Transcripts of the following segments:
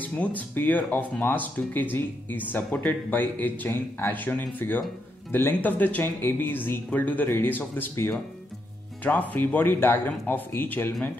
A smooth sphere of mass 2 kg is supported by a chain as shown in figure. The length of the chain AB is equal to the radius of the sphere. Draw free body diagram of each element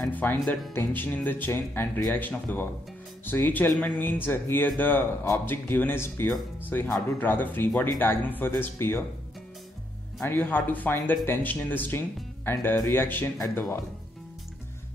and find the tension in the chain and reaction of the wall. So each element means uh, here the object given is sphere. So you have to draw the free body diagram for the sphere and you have to find the tension in the string and uh, reaction at the wall.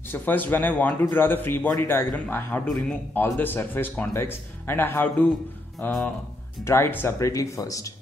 So first when I want to draw the free body diagram I have to remove all the surface contacts and I have to uh, draw it separately first.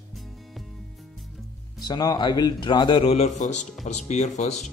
So now I will draw the roller first or sphere first.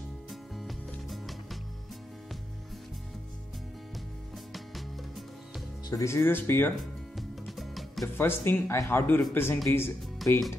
So this is the sphere. The first thing I have to represent is weight.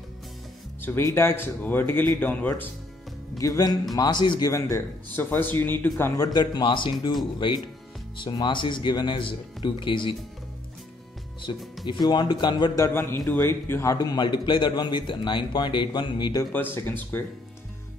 So weight acts vertically downwards. Given mass is given there. So first you need to convert that mass into weight. So mass is given as 2 kg. So if you want to convert that one into weight, you have to multiply that one with 9.81 meter per second square.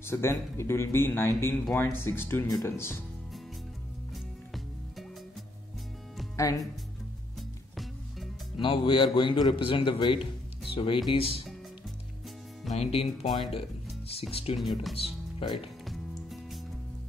So then it will be 19.62 newtons. And now we are going to represent the weight. So weight is 19.62 newtons, right?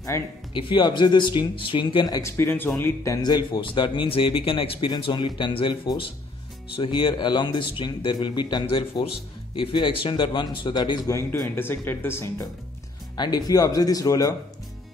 And if you observe the string, string can experience only tensile force. That means AB can experience only tensile force. So here along this string there will be tensile force. If you extend that one, so that is going to intersect at the center. And if you observe this roller,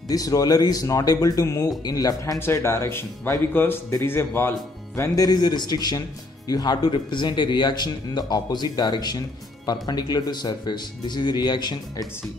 this roller is not able to move in left hand side direction. Why? Because there is a wall. When there is a restriction, you have to represent a reaction in the opposite direction perpendicular to surface. This is the reaction at C.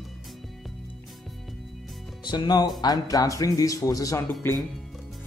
So now I am transferring these forces onto plane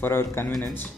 for our convenience.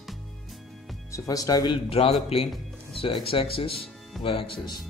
So first I will draw the plane. So x-axis, y-axis.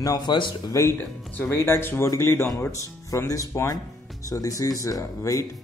Now first weight. So weight acts vertically downwards from this point. So this is uh, weight.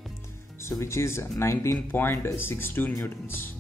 So which is 19.62 newtons.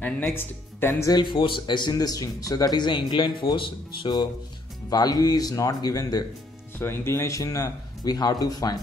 And next tensile force S in the string. So that is an inclined force. So value is not given there. So inclination uh, we have to find.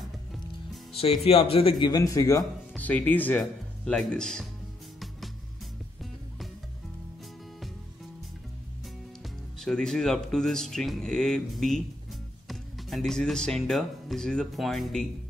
So if you observe the given figure, so it is uh, like this. So this is up to the string A, B and this is the center, this is the point D.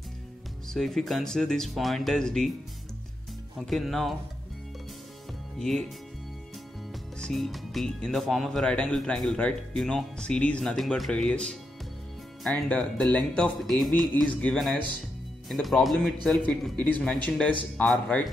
So if you consider this point as D, okay now A, C, D in the form of a right angle triangle, right? You know CD is nothing but radius and uh, the length of AB is given as in the problem itself it, it is mentioned as R, right?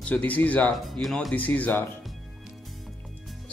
So this is R, you know this is R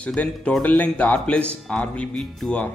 so then total length r plus r will be 2r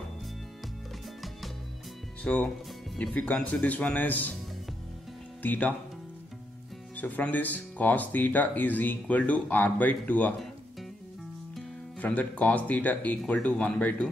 so if you consider this one as theta so from this cos theta is equal to r by 2r from that cos theta equal to 1 by 2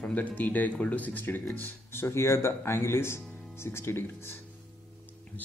from that theta equal to 60 degrees. So here the angle is 60 degrees.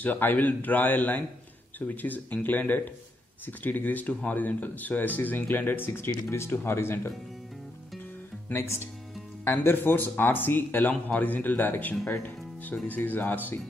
So i will draw a line so which is inclined at 60 degrees to horizontal. So s is inclined at 60 degrees to horizontal. Next another force rc along horizontal direction right? So this is rc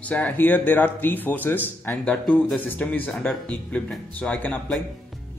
so here there are three forces and that too the system is under equilibrium. So i can apply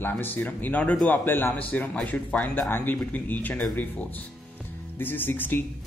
Lami's theorem in order to apply Lami's theorem i should find the angle between each and every force. This is 60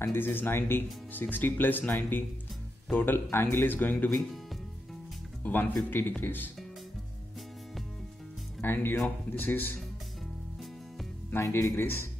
and this is 90 60 plus 90 total angle is going to be 150 degrees. And you know this is 90 degrees.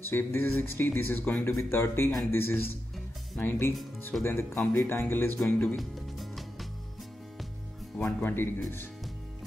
So if this is 60 this is going to be 30 and this is 90 so then the complete angle is going to be 120 degrees.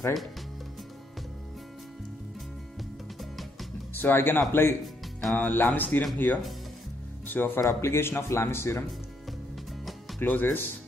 Right so I can apply uh, Lami's theorem here so for application of Lami's theorem closes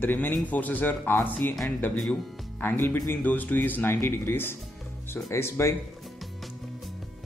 the remaining forces are RC and W. Angle between those two is 90 degrees. So S by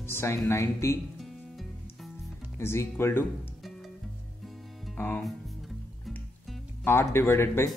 sine 90 is equal to uh, R divided by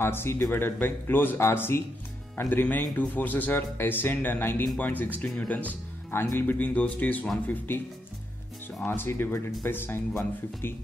RC divided by close RC and the remaining two forces are S and 19.62 newtons. Angle between those two is 150. So RC divided by sine 150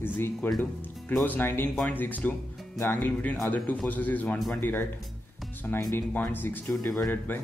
is equal to close 19.62 the angle between other two forces is 120 right? So 19.62 divided by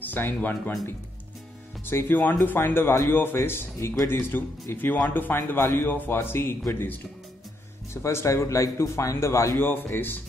sine 120 so if you want to find the value of s equate these two. If you want to find the value of rc equate these two. So first i would like to find the value of s.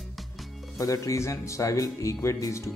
For that reason so i will equate these two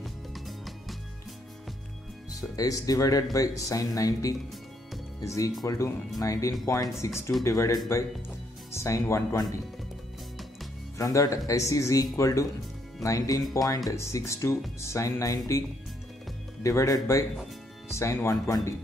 so s divided by sine 90 is equal to 19.62 divided by sine 120. From that S is equal to 19.62 sine 90 divided by sine 120.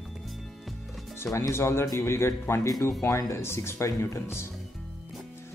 So when you solve that you will get 22.65 newtons.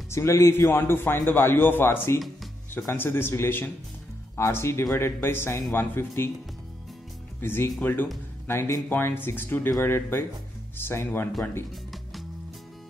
Similarly if you want to find the value of RC so consider this relation RC divided by sine 150 is equal to 19.62 divided by sine 120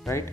right?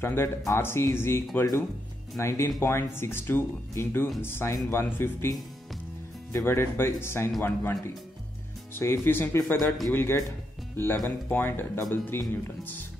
From that RC is equal to 19.62 into sine 150 divided by sine 120 so if you simplify that you will get 11.33 newtons.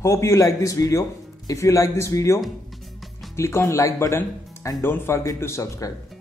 Hope you like this video. If you like this video click on like button and don't forget to subscribe